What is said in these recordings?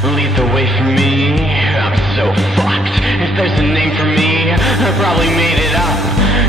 Lead the way for me. I'm so fucked. If there's a name for me, I probably made it up.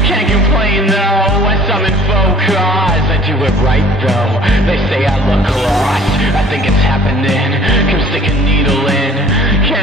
Can't complain though, I summon faux cause. I do it right though. They say I look lost. I think it's happening. Come stick a needle in. Can't